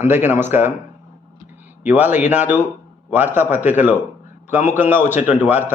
అందరికీ నమస్కారం. ఇవాళ ఈనాడు వార్తాపత్రికలో ప్రముఖంగా వచ్చినటువంటి వార్త.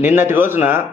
నిన్నటి రోజున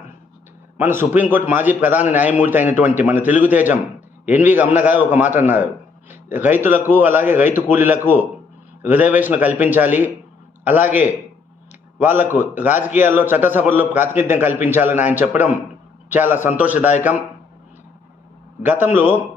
మన సుప్రీంకోర్టు మాజీ ప్రధాన న్యాయమూర్తి అయినటువంటి మన తెలుగుతేజం ఎన్వి రమణ గారు ఒక మాట అన్నారు. రైతులకు అలాగే రైతు కూలీలకు రిజర్వేషన్ కల్పించాలి. అలాగే వాళ్ళకు రాజకీయాల్లో చట్టసభల్లో ప్రాతినిధ్యం కల్పించాలని ఆయన చెప్పడం చాలా సంతోషదాయకం. గతంలో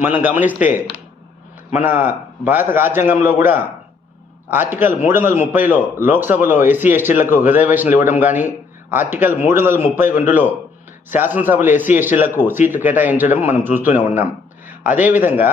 మనం గమనిస్తే మన భారత రాజ్యాంగంలో కూడా ఆర్టికల్ మూడు వందల ముప్పైలో లోక్సభలో ఎస్సీ ఎస్టీలకు రిజర్వేషన్లు ఇవ్వడం కానీ ఆర్టికల్ మూడు వందల ముప్పై రెండులో శాసనసభలో ఎస్సీ ఎస్టీలకు సీట్లు కేటాయించడం మనం చూస్తూనే ఉన్నాం. అదేవిధంగా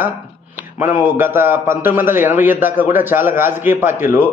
మనము గత పంతొమ్మిది వందల ఎనభై ఐదు దాకా కూడా చాలా రాజకీయ పార్టీలు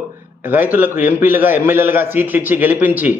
రైతులకు ఎంపీలుగా ఎమ్మెల్యేలుగా సీట్లు ఇచ్చి గెలిపించి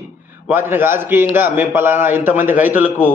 వాటిని రాజకీయంగా మేము పలానా ఇంతమంది రైతులకు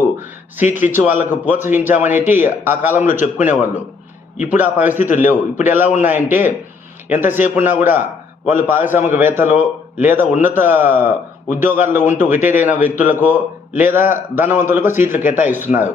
సీట్లు ఇచ్చి వాళ్ళకు ప్రోత్సహించామనేటి ఆ కాలంలో చెప్పుకునేవాళ్ళు. ఇప్పుడు ఆ పరిస్థితులు లేవు. ఇప్పుడు ఎలా ఉన్నాయంటే ఎంతసేపు ఉన్నా కూడా వాళ్ళు పారిశ్రామికవేత్తలు లేదా ఉన్నత ఉద్యోగాల్లో ఉంటూ రిటైర్ అయిన వ్యక్తులకు లేదా ధనవంతులకు సీట్లు కేటాయిస్తున్నారు.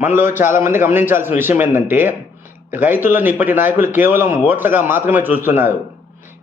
మనలో చాలామంది గమనించాల్సిన విషయం ఏంటంటే రైతులను ఇప్పటి నాయకులు కేవలం ఓట్లుగా మాత్రమే చూస్తున్నారు.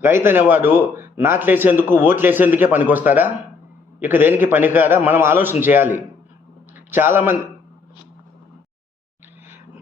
రైతు అనేవాడు నాట్లేసేందుకు ఓట్లేసేందుకే పనికొస్తాడా? ఇక దేనికి పనికిరాడా? మనం ఆలోచన చేయాలి. చాలామంది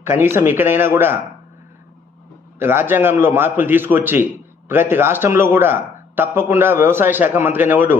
కనీసం ఇక్కడైనా కూడా రాజ్యాంగంలో మార్పులు తీసుకొచ్చి ప్రతి రాష్ట్రంలో కూడా తప్పకుండా వ్యవసాయ శాఖ మంత్రి అనేవాడు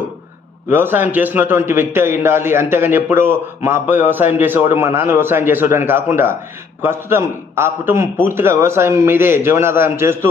వ్యవసాయం చేస్తున్నటువంటి వ్యక్తి అయి ఉండాలి. అంతేగాని ఎప్పుడో మా అబ్బాయి వ్యవసాయం చేసేవాడు మా నాన్న వ్యవసాయం చేసేవాడు అని కాకుండా ప్రస్తుతం ఆ కుటుంబం పూర్తిగా వ్యవసాయం మీదే జీవనాధారం చేస్తూ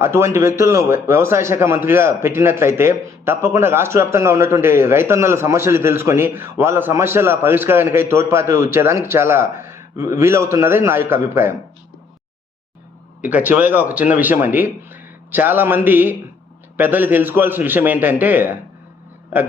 అటువంటి వ్యక్తులను వ్యవసాయ శాఖ మంత్రిగా పెట్టినట్లయితే తప్పకుండా రాష్ట్ర వ్యాప్తంగా ఉన్నటువంటి రైతన్నల సమస్యలు తెలుసుకొని వాళ్ళ సమస్యల పరిష్కారానికై తోడ్పాటు ఇచ్చేదానికి చాలా వీలవుతున్నది నా యొక్క అభిప్రాయం. ఇక చివరిగా ఒక చిన్న విషయం అండి చాలామంది పెద్దలు తెలుసుకోవాల్సిన విషయం ఏంటంటే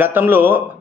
గతంలో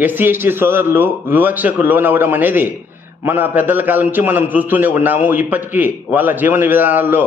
ఎస్సీ ఎస్టీ సోదరులు వివక్షకు లోనవ్వడం అనేది మన పెద్దల కాలం నుంచి మనం చూస్తూనే ఉన్నాము. ఇప్పటికీ వాళ్ళ జీవన విధానాల్లో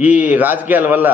ఈ రాజకీయాల వల్ల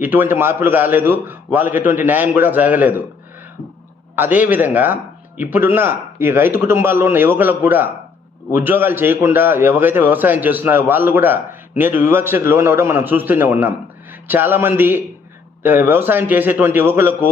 ఎటువంటి మార్పులు కాలేదు. వాళ్ళకి ఎటువంటి న్యాయం కూడా జరగలేదు. అదేవిధంగా ఇప్పుడున్న ఈ రైతు కుటుంబాల్లో ఉన్న యువకులకు కూడా ఉద్యోగాలు చేయకుండా ఎవరైతే వ్యవసాయం చేస్తున్నారో వాళ్ళు కూడా నేడు వివక్షకు లోనవడం మనం చూస్తూనే ఉన్నాం. చాలామంది వ్యవసాయం చేసేటువంటి యువకులకు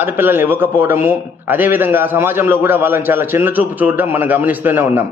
ఆడపిల్లల్ని ఇవ్వకపోవడము అదేవిధంగా సమాజంలో కూడా వాళ్ళని చాలా చిన్న చూపు చూడడం మనం గమనిస్తూనే ఉన్నాం.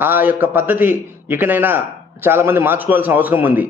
ఆ యొక్క పద్ధతి ఇకనైనా చాలామంది మార్చుకోవాల్సిన అవసరం ఉంది.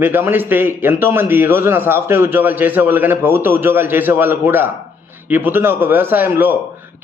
మీరు గమనిస్తే ఎంతోమంది ఈ రోజున సాఫ్ట్వేర్ ఉద్యోగాలు చేసేవాళ్ళు కానీ ప్రభుత్వ ఉద్యోగాలు చేసేవాళ్ళు కూడా ఈ పొద్దున ఒక వ్యవసాయంలో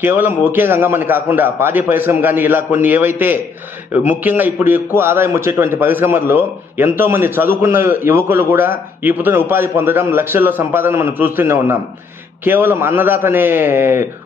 కేవలం ఒకే రంగమని కాకుండా పాడి పరిశ్రమ కానీ ఇలా కొన్ని ఏవైతే ముఖ్యంగా ఇప్పుడు ఎక్కువ ఆదాయం వచ్చేటువంటి పరిశ్రమల్లో ఎంతోమంది చదువుకున్న యువకులు కూడా ఈ పుత్రుని ఉపాధి పొందడం లక్షల్లో సంపాదన మనం చూస్తూనే ఉన్నాం. కేవలం అన్నదాత అనే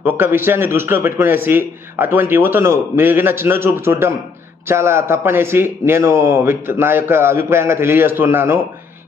ఒక్క విషయాన్ని దృష్టిలో పెట్టుకునేసి అటువంటి యువతను మిగిలిన చిన్న చూపు చూడడం చాలా తప్పనేసి నేను వ్యక్తి నా యొక్క అభిప్రాయంగా తెలియజేస్తున్నాను.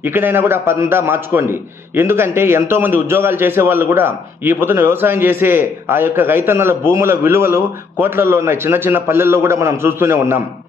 ఇక్కడైనా కూడా పదంతా మార్చుకోండి. ఎందుకంటే ఎంతోమంది ఉద్యోగాలు చేసే వాళ్ళు కూడా ఈ పొద్దున వ్యవసాయం చేసే ఆ యొక్క రైతన్నల భూముల విలువలు కోట్లలో ఉన్నాయి. చిన్న చిన్న పల్లెల్లో కూడా మనం చూస్తూనే ఉన్నాం.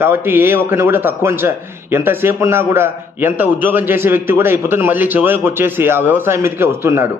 కాబట్టి ఏ ఒక్కరిని కూడా తక్కువ ఎంతసేపు ఉన్నా కూడా ఎంత ఉద్యోగం చేసే వ్యక్తి కూడా ఈ పొద్దున మళ్ళీ చివరికి వచ్చేసి ఆ వ్యవసాయం మీదకే వస్తున్నాడు.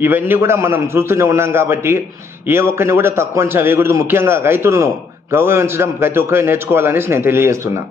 ఇవన్నీ కూడా మనం చూస్తూనే ఉన్నాం కాబట్టి ఏ ఒక్కరిని కూడా తక్కువ అంచనా వేయకూడదు. ముఖ్యంగా రైతులను గౌరవించడం ప్రతి ఒక్కరు నేర్చుకోవాలనేసి నేను తెలియజేస్తున్నా.